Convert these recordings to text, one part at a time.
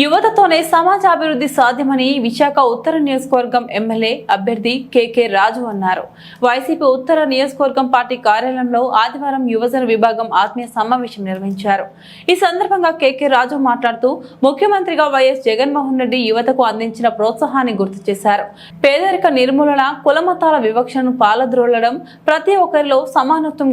యువతతోనే సమాజాభివృద్ధి సాధ్యమని విశాఖ ఉత్తర నియోజకవర్గం ఎమ్మెల్యే అభ్యర్థి కెకే రాజు అన్నారు. వైసీపీ ఉత్తర నియోజకవర్గం పార్టీ కార్యాలయంలో ఆదివారం యువజన విభాగం ఆత్మీయ సమావేశం నిర్వహించారు. ఈ సందర్భంగా కెకే రాజు మాట్లాడుతూ ముఖ్యమంత్రిగా వైఎస్ జగన్మోహన్ రెడ్డి యువతకు అందించిన ప్రోత్సాహాన్ని గుర్తు చేశారు. పేదరిక నిర్మూలన కులమతాల వివక్షను పాలద్రోలడం ప్రతి ఒక్కరిలో సమానత్వం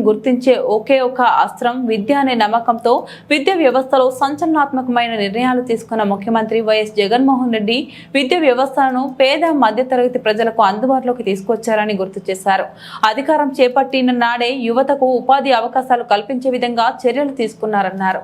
గుర్తించే ఒకే ఒక అస్త్రం విద్య అనే నమ్మకంతో విద్యా వ్యవస్థలో సంచలనాత్మకమైన నిర్ణయాలు తీసుకున్న ముఖ్యమంత్రి వైఎస్ జగన్మోహన్ రెడ్డి విద్యా వ్యవస్థను పేద మధ్యతరగతి ప్రజలకు అందుబాటులోకి తీసుకొచ్చారని గుర్తు చేశారు. అధికారం చేపట్టిన నాడే యువతకు ఉపాధి అవకాశాలు కల్పించే విధంగా చర్యలు తీసుకున్నారన్నారు.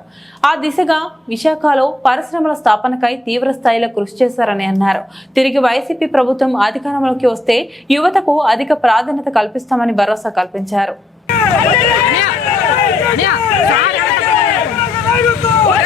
ఆ దిశగా విశాఖలో పరిశ్రమల స్థాపనకై తీవ్ర స్థాయిలో కృషి చేశారని అన్నారు. తిరిగి వైసీపీ ప్రభుత్వం అధికారంలోకి వస్తే యువతకు అధిక ప్రాధాన్యత కల్పిస్తామని భరోసా కల్పించారు.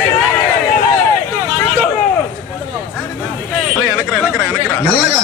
అలా మెల్లగా.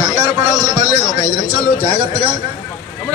కంగారు పడాల్సిన పని లేదు. ఒక ఐదు నిమిషాలు జాగ్రత్తగా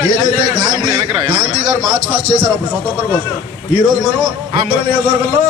ఏదైతే గాంధీ. గాంధీ గారు మార్చ్ పాస్ట్ చేశారు అప్పుడు స్వతంత్రం కోసం. ఈ రోజు మనం ఉత్తర నియోజకవర్గంలో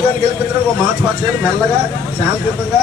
గారిని గెలిపించడానికి ఒక మార్చ్ చేయాలి. మెల్లగా శాంతియుతంగా.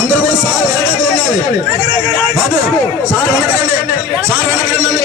అందరూ కూడా సార్ వెనకాల ఉండాలి. బాబు సార్ వెనకండి సార్ వెనకండి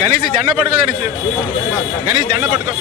గణేష్ జెండా పట్టుకో గణేష్. గణేష్ జెండా పట్టుకో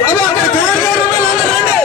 బాబు అక్కడ కారు గారు ఉండాలి, అందరూ రండి.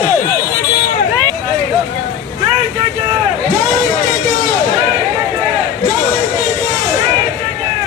జై జగన్! జై జగన్! జై జగన్!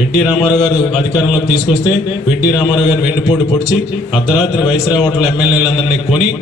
ఎన్టీ రామారావు గారు అధికారంలోకి తీసుకొస్తే ఎన్టీ రామారావు గారు వెన్నుపోటు పొడిచి అర్ధరాత్రి వైస్రావు హోటల్ ఎమ్మెల్యేలందరినీ కొని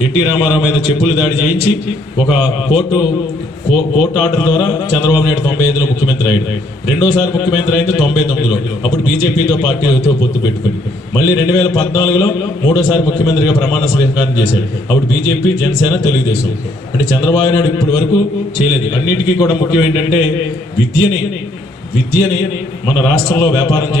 ఎన్టీ రామారావు మీద చెప్పులు దాడి చేయించి ఒక కోర్టు కో- కోర్టు ఆర్డర్ ద్వారా చంద్రబాబు నాయుడు తొంభై ఐదులో ముఖ్యమంత్రి అయ్యాడు. రెండోసారి ముఖ్యమంత్రి అయింది తొంభై తొమ్మిదిలో. అప్పుడు బీజేపీతో పార్టీతో పొత్తు పెట్టుకుని. మళ్ళీ రెండు వేల పద్నాలుగులో మూడోసారి ముఖ్యమంత్రిగా ప్రమాణ స్వీకారం చేశాడు. అప్పుడు బీజేపీ జనసేన తెలుగుదేశం. అంటే చంద్రబాబు నాయుడు ఇప్పటి వరకు చేయలేదు. అన్నిటికీ కూడా ముఖ్యం ఏంటంటే విద్యని విద్యని మన రాష్ట్రంలో వ్యాపారం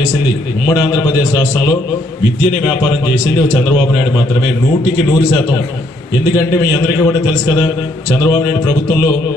చేసింది ఉమ్మడి ఆంధ్రప్రదేశ్ రాష్ట్రంలో విద్యని వ్యాపారం చేసింది చంద్రబాబు నాయుడు మాత్రమే. నూటికి నూరు శాతం. ఎందుకంటే మీ అందరికీ కూడా తెలుసు కదా చంద్రబాబు నాయుడు ప్రభుత్వంలో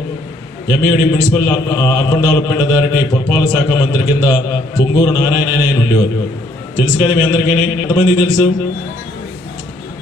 ఎంఈడి మున్సిపల్ అర్- అర్బన్ డెవలప్మెంట్ అథారిటీ పురపాలక శాఖ మంత్రి కింద పొంగూరు నారాయణ ఆయన ఉండేవారు. తెలుసు కదా మీ అందరికీ ఎంతమంది తెలుసు?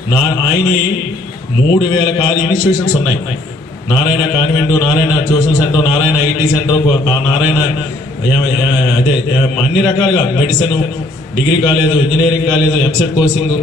నా ఆయన మూడు వేల కాలు ఇన్స్టిట్యూషన్స్ ఉన్నాయి. Narayana convent Narayana tuition centre Narayana IT centre ఆ నారాయణ అదే అన్ని రకాలుగా medicine degree college engineering college EAMCET coaching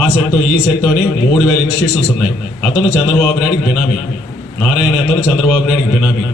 ఆ సెట్ ఈ సెట్ అని మూడు వేల ఇన్స్టిట్యూషన్స్ ఉన్నాయి. అతను చంద్రబాబు నాయుడికి బినామీ. నారాయణ అతను చంద్రబాబు నాయుడికి బినామీ.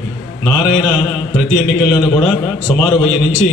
నారాయణ ప్రతి ఎన్నికల్లోనూ కూడా సుమారు వెయ్యి నుంచి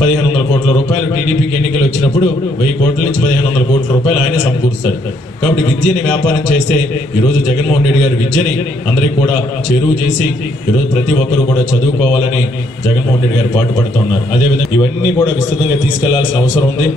పదిహేను వందల కోట్ల రూపాయలు టీడీపీకి ఎన్నికలు వచ్చినప్పుడు వెయ్యి కోట్ల నుంచి పదిహేను వందల కోట్ల రూపాయలు ఆయనే సమకూరుస్తాడు. కాబట్టి విద్యని వ్యాపారం చేస్తే ఈరోజు జగన్మోహన్ రెడ్డి గారి విద్యని అందరికీ కూడా చెరువు చేసి ఈరోజు ప్రతి ఒక్కరు కూడా చదువుకోవాలని జగన్మోహన్ రెడ్డి గారు పాటుపడుతున్నారు అదేవిధంగా ఇవన్నీ కూడా విస్తృతంగా తీసుకెళ్ళాల్సిన అవసరం ఉంది.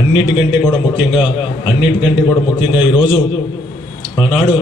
అన్నిటికంటే కూడా ముఖ్యంగా అన్నిటికంటే కూడా ముఖ్యంగా ఈరోజు ఆనాడు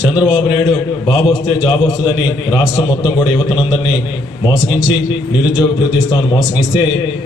చంద్రబాబు నాయుడు బాబు వస్తే జాబ్ వస్తుందని రాష్ట్రం మొత్తం కూడా యువతనందరినీ మోసగించి నిరుద్యోగ ప్రతిస్తాను మోసగిస్తే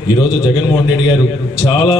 ఈరోజు జగన్మోహన్ రెడ్డి గారు చాలా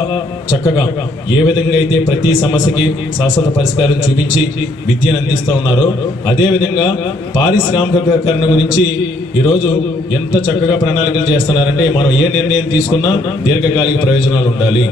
చక్కగా ఏ విధంగా అయితే ప్రతి సమస్యకి శాశ్వత పరిష్కారం చూపించి విద్యను అందిస్తూ ఉన్నారో అదేవిధంగా పారిశ్రామికీకరణ గురించి ఈరోజు ఎంత చక్కగా ప్రణాళికలు చేస్తున్నారంటే మనం ఏ నిర్ణయం తీసుకున్నా దీర్ఘకాలిక ప్రయోజనాలు ఉండాలి.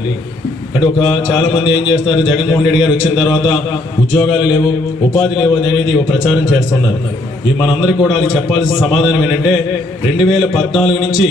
అంటే ఒక చాలా మంది ఏం చేస్తున్నారు? జగన్మోహన్ రెడ్డి గారు వచ్చిన తర్వాత ఉద్యోగాలు లేవు ఉపాధి లేవు అనేది ఒక ప్రచారం చేస్తున్నారు. ఈ మనందరికీ కూడా అది చెప్పాల్సిన సమాధానం ఏంటంటే రెండు వేల పద్నాలుగు నుంచి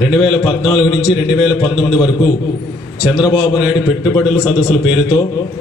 రెండు వేల పద్నాలుగు నుంచి రెండు వేల పంతొమ్మిది వరకు చంద్రబాబు నాయుడు పెట్టుబడుల సదస్సుల పేరుతో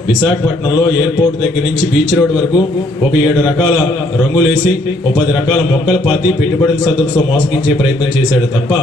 విశాఖపట్నంలో ఎయిర్పోర్ట్ దగ్గర నుంచి బీచ్ రోడ్ వరకు ఒక ఏడు రకాల రంగులేసి ఒక పది రకాల మొక్కలు పాతి పెట్టుబడుల సదస్సుతో మోసగించే ప్రయత్నం చేశాడు తప్ప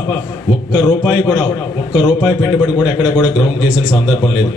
ఒక్క రూపాయి కూడా ఒక్క రూపాయి పెట్టుబడి కూడా ఎక్కడ కూడా గ్రౌండ్ చేసిన సందర్భం లేదు.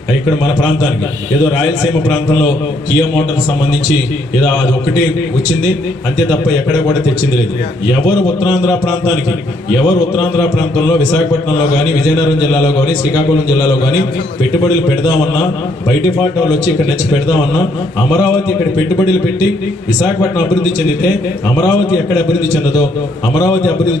ఇక్కడ మన ప్రాంతానికి ఏదో రాయలసీమ ప్రాంతంలో కియా మోటార్ సంబంధించి ఏదో అది ఒకటి వచ్చింది అంతే తప్ప ఎక్కడ కూడా తెచ్చింది లేదు. ఎవరు ఉత్తరాంధ్ర ప్రాంతానికి ఎవరు ఉత్తరాంధ్ర ప్రాంతంలో విశాఖపట్నంలో కానీ విజయనగరం జిల్లాలో కానీ శ్రీకాకుళం జిల్లాలో కానీ పెట్టుబడులు పెడదామన్నా బయట ఫాట్ వాళ్ళు వచ్చి ఇక్కడ నుంచి పెడదామన్నా అమరావతి ఇక్కడ పెట్టుబడులు పెట్టి విశాఖపట్నం అభివృద్ధి చెందితే అమరావతి ఎక్కడ అభివృద్ధి చెందదో అమరావతి అభివృద్ధి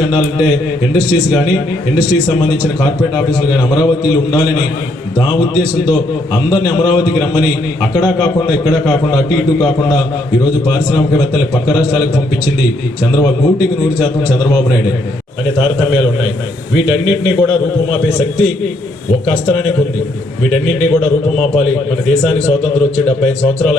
చెందాలంటే ఇండస్ట్రీస్ కానీ ఇండస్ట్రీకి సంబంధించిన కార్పొరేట్ ఆఫీసులు కానీ అమరావతిలో ఉండాలని దా ఉద్దేశంతో అందరిని అమరావతికి రమ్మని అక్కడా కాకుండా ఇక్కడ కాకుండా అటు ఇటు కాకుండా ఈరోజు పారిశ్రామికవేత్తలు పక్క రాష్ట్రాలకు పంపించింది చంద్రబాబు. నూటికి నూరు శాతం చంద్రబాబు నాయుడు. అనే తారతమ్యాలు ఉన్నాయి. వీటన్నింటినీ కూడా రూపుమాపే శక్తి ఒక్క అస్త్రానికి ఉంది. వీటన్నింటినీ కూడా రూపుమాపాలి. మన దేశానికి స్వాతంత్రం వచ్చి డెబ్బై సంవత్సరాలు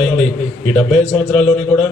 అయింది. ఈ డెబ్బై సంవత్సరాల్లోని కూడా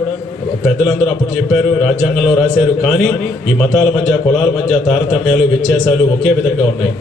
పెద్దలందరూ అప్పుడు చెప్పారు రాజ్యాంగంలో రాశారు. కానీ ఈ మతాల మధ్య కులాల మధ్య తారతమ్యాలు వ్యత్యాసాలు ఒకే విధంగా ఉన్నాయి.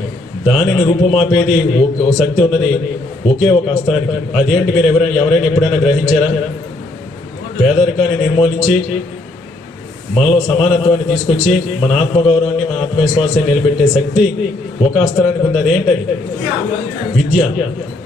దానిని రూపుమాపేది శక్తి ఉన్నది ఒకే ఒక అస్త్రానికి. అదేంటి మీరు ఎవరైనా ఎవరైనా ఎప్పుడైనా గ్రహించారా? పేదరికాన్ని నిర్మూలించి మనలో సమానత్వాన్ని తీసుకొచ్చి మన ఆత్మగౌరవాన్ని మన ఆత్మవిశ్వాసాన్ని నిలబెట్టే శక్తి ఒక అస్త్రానికి ఉంది. అదేంటది? విద్య.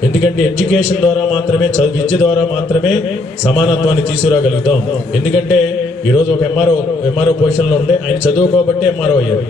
ఎందుకంటే ఎడ్యుకేషన్ ద్వారా మాత్రమే చదువు విద్య ద్వారా మాత్రమే సమానత్వాన్ని తీసుకురాగలుగుతాం. ఎందుకంటే ఈరోజు ఒక ఎంఆర్ఓ ఎంఆర్ఓ పొజిషన్లో ఉంటే ఆయన చదువుకోబట్టి ఎంఆర్ఓ అయ్యారు.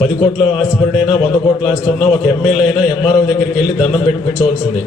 పది కోట్ల ఆస్తిపరుడైనా వంద కోట్ల ఆస్తి ఉన్నా ఒక ఎమ్మెల్యే అయినా ఎంఆర్ఓ దగ్గరికి వెళ్ళి దండం పెట్టుకోవాల్సిందే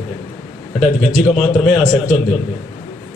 అంటే అది విద్యకు మాత్రమే ఆ శక్తి ఉంది.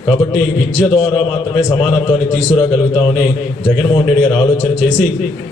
కాబట్టి విద్య ద్వారా మాత్రమే సమానత్వాన్ని తీసుకురాగలుగుతామని జగన్మోహన్ రెడ్డి గారు ఆలోచన చేసి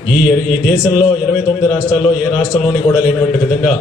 ఈ ఈ దేశంలో ఇరవై తొమ్మిది రాష్ట్రాల్లో ఏ రాష్ట్రంలోని కూడా లేనటువంటి విధంగా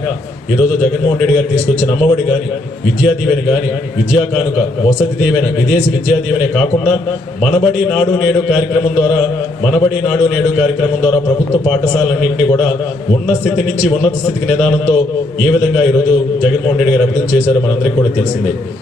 ఈరోజు జగన్మోహన్ రెడ్డి గారు తీసుకొచ్చిన అమ్మఒడి కానీ విద్యా దీవెన కానీ విద్యా కానుక వసతి దీవెన విదేశీ విద్యా దీవెనే కాకుండా మనబడి నాడు నేడు కార్యక్రమం ద్వారా మనబడి నాడు నేడు కార్యక్రమం ద్వారా ప్రభుత్వ పాఠశాలన్నింటినీ కూడా ఉన్న స్థితి నుంచి ఉన్నత స్థితికి నిదానంతో ఏ విధంగా ఈరోజు జగన్మోహన్ రెడ్డి గారు అభివృద్ధి చేశారో మనందరికీ కూడా తెలిసిందే.